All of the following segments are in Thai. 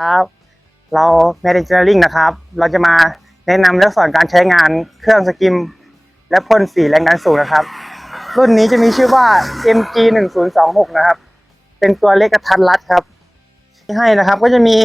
ครับเรา Managering นะครับ เราจะมาแนะนำและสอนการใช้งานเครื่องสกิม และพ่นสีแรงดันสูงนะครับ รุ่นนี้จะมีชื่อว่า MG 1 0 2 6นะครับ เป็นตัวเล็กกระทัดรัดครับ ที่ให้นะครับก็จะมี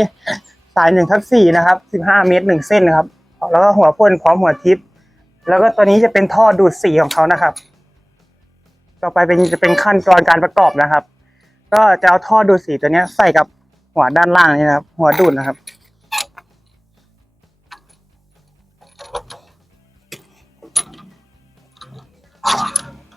สาย1ทับ4นะครับ15 เมตร 1 เส้นนะครับ แล้วก็หัวพ่นพร้อมหัวทิป แล้วก็ตัวนี้จะเป็นท่อดูดสีของเขานะครับ ต่อไปเป็นจะเป็นขั้นตอนการประกอบนะครับ ก็จะเอาท่อดูดสีตัวนี้ใส่กับ หัวด้านล่างนี่นะครับ หัวดูดนะครับ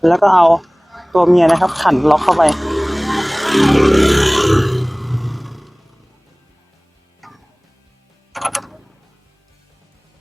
แล้วก็เอาตัวเมียนะครับ ขันล็อกเข้าไป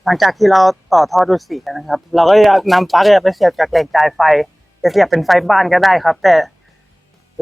หลังจากที่เราต่อท่อดูดสีนนะครับ เราก็จะนำปลั๊กเนี่ยไปเสียบจากแหล่งจ่ายไฟ จะเสียบเป็นไฟบ้านก็ได้ครับ แต่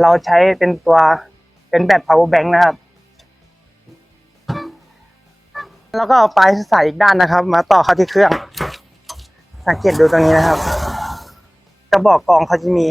เราใช้เป็นตัวเป็นแบต power bank นะครับ แล้วก็เอาปลายสายอีกด้านนะครับ มาต่อเข้าที่เครื่อง สังเกตดูตรงนี้นะครับ กระบอกกองเขาจะมี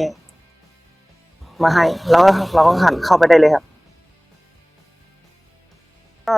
มาให้ แล้วเราก็หันเข้าไปได้เลยครับ ก็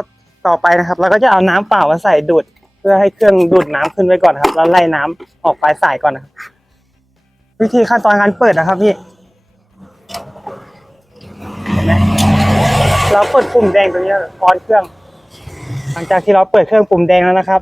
ต่อไปนะครับ เราก็จะเอาน้ำเปล่ามาใส่ดูด เพื่อให้เครื่องดูดน้ำขึ้นไว้ก่อนครับ แล้วไล่น้ำออกปลายสายก่อนนะครับ วิธีขั้นตอนการเปิดนะครับพี่เห็นไหมเราเปิดปุ่มแดงตรงนี้ออนเครื่อง หลังจากที่เราเปิดเครื่องปุ่มแดงแล้วนะครับ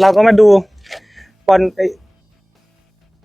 เราก็มาดูบอล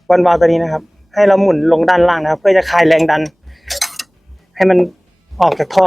บอลวาล์วตัวนี้นะครับ ให้เราหมุนลงด้านล่างนะครับ เพื่อจะคลายแรงดัน ให้มันออกจากท่อ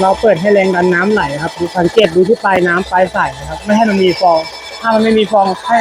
เราเปิดให้แรงดันน้ำไหลครับดูสังเกตดูที่ปลายน้ำปลายสายนะครับ ไม่ให้มันมีฟอง ถ้ามันไม่มีฟองให้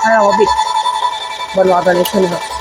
ให้เราบิดบนวาล์วตัวนี้ขึ้นครับ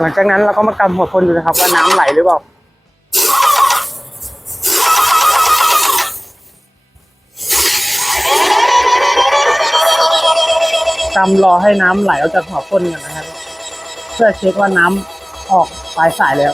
หลังจากนั้นเราก็มากำหัวคนดูนะครับว่าน้ำไหลหรือเปล่ากำรอให้น้ำไหลออกจากหัวพ่นกันนะครับ เพื่อเช็คว่าน้ำออกปลายสายแล้ว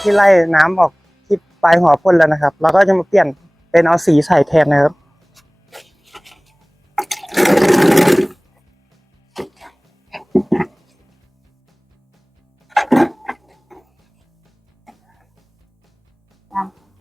ที่ไล่น้ำออกที่ปลายหัวพ่นแล้วนะครับ เราก็จะมาเปลี่ยนเป็นเอาสีใส่แทนนะครับ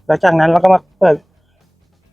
แล้วจากนั้นเราก็มาเปิด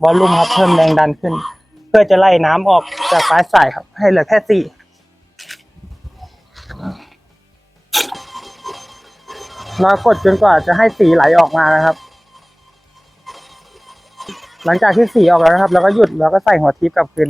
วอลลุ่มครับเพิ่มแรงดันขึ้น เพื่อจะไล่น้ำออกจากปลายสายครับ ให้เหลือแค่สี่เรากดจนกว่าจะให้สีไหลออกมานะครับ หลังจากที่สีออกแล้วนะครับเราก็หยุดแล้วก็ใส่หัวทิพย์กลับคืน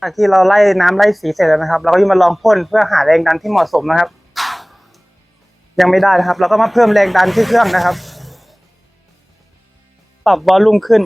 จากที่เราไล่น้ำไล่สีเสร็จแล้วนะครับ เราก็จะมาลองพ่นเพื่อหาแรงดันที่เหมาะสมนะครับ ยังไม่ได้นะครับ เราก็มาเพิ่มแรงดันที่เครื่องนะครับ ปรับวอลลุ่มขึ้น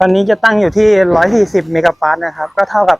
ตอนนี้จะตั้งอยู่ที่ 140 เมกะฟาสต์นะครับ ก็เท่ากับ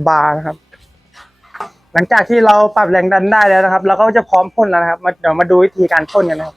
140 บาร์นะครับ หลังจากที่เราปรับแรงดันได้แล้วนะครับ เราก็จะพร้อมพ่นแล้วนะครับมาเดี๋ยวมาดูวิธีการพ่นกันนะครับ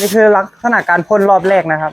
นี่คือลักษณะการพ่นรอบแรกนะครับ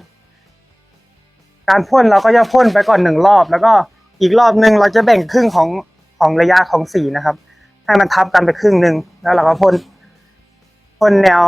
การพ่นเราก็จะพ่นไปก่อนหนึ่งรอบ แล้วก็อีกรอบหนึ่งเราจะแบ่งครึ่งของของระยะของสีนะครับ ให้มันทับกันไปครึ่งหนึ่งแล้วเราก็พ่นพ่นแนว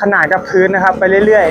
ขนาดกับพื้นนะครับ ไปเรื่อย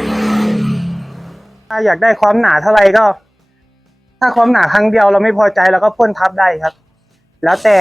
ๆ ถ้าอยากได้ความหนาเท่าไหร่ก็ ถ้าความหนาครั้งเดียวเราไม่พอใจเราก็พ่นทับได้ครับ แล้วแต่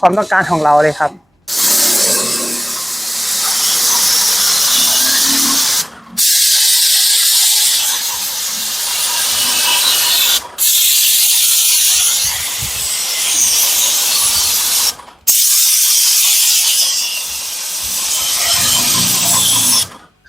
ความต้องการของเราเลยครับ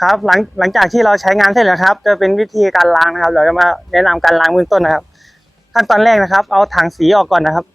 ครับหลังหลังจากที่เราใช้งานเสร็จแล้วครับ จะเป็นวิธีการล้างนะครับ เราจะมาแนะนำการล้างเบื้องต้นนะครับ ขั้นตอนแรกนะครับ เอาถังสีออกก่อนนะครับ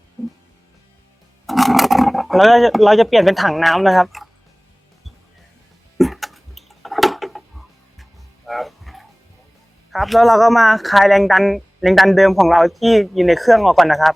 แล้วก็จะเราจะเปลี่ยนเป็นถังน้ำนะครับครับแล้วเราก็มาคลายแรงดันแรงดันเดิมของเราที่อยู่ในเครื่องออกก่อนนะครับ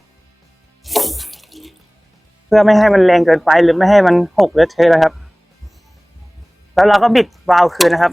เพื่อไม่ให้มันแรงเกินไปหรือไม่ให้มันหกเลอะเทอะนะครับ แล้วเราก็บิดวาล์วคืนนะครับ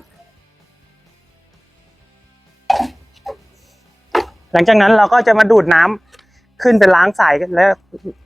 หลังจากนั้นเราก็จะมาดูดน้ำขึ้นไปล้างสายและ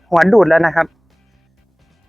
หัวดูดแล้วนะครับ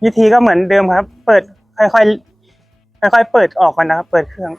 วิธีก็เหมือนเดิมครับ เปิดค่อยๆค่อยๆเปิดออกก่อนนะครับ เปิดเครื่อง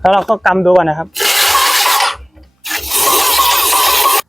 แล้วเราก็กำดูก่อนนะครับ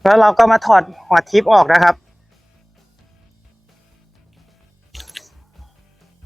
แล้วเราก็มาถอดหัวทิปออกนะครับ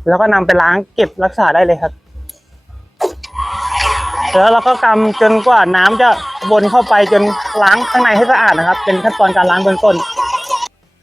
แล้วก็นำไปล้างเก็บรักษาได้เลยครับ แล้วเราก็กำจนกว่าน้ำจะวนเข้าไปจนล้างข้างในให้สะอาดนะครับ เป็นขั้นตอนการล้างเบื้องต้น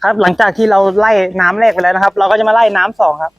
ครับ หลังจากที่เราไล่น้ำแรกไปแล้วนะครับ เราก็จะมาไล่น้ำสองครับ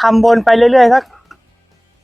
ทำวนไปเรื่อยๆสัก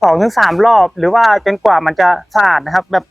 สองถึงสามรอบ หรือว่าจนกว่ามันจะสะอาดนะครับ แบบ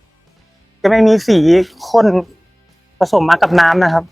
จะไม่มีสีข้นผสมมากับน้ำนะครับ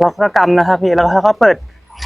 เราก็กำนะครับพี่แล้วก็เปิด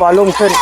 วอลลุ่มขึ้น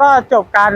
ก็จบการ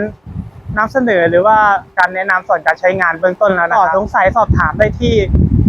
นำเสนอหรือว่าการแนะนำสอนการใช้งานเบื้องต้นแล้วนะครับสงสัยสอบถามได้ที่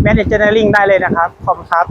Managing ได้เลยนะครับ ขอบคุณครับ